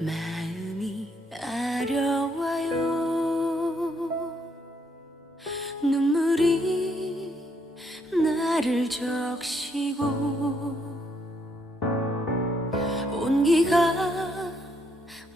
마음이 아려와요. 눈물이 나를 적시고 온기가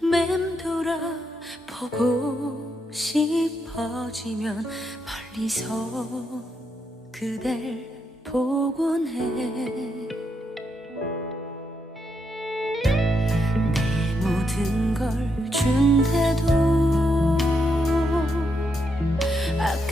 맴돌아 보고 싶어지면 멀리서 그댈 보곤 해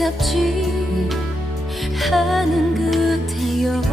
아깝지 않은 그대여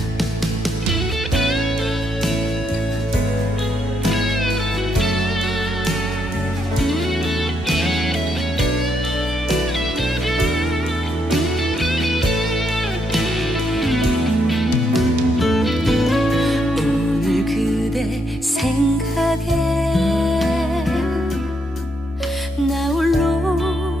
나 홀로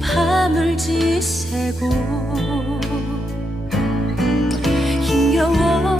밤을 지새고 힘겨워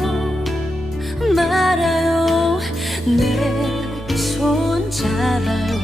말아요. 내 손 잡아요.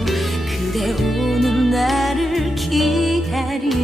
그대 오는 나를 기다릴게요.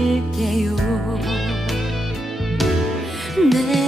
내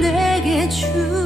내게 주.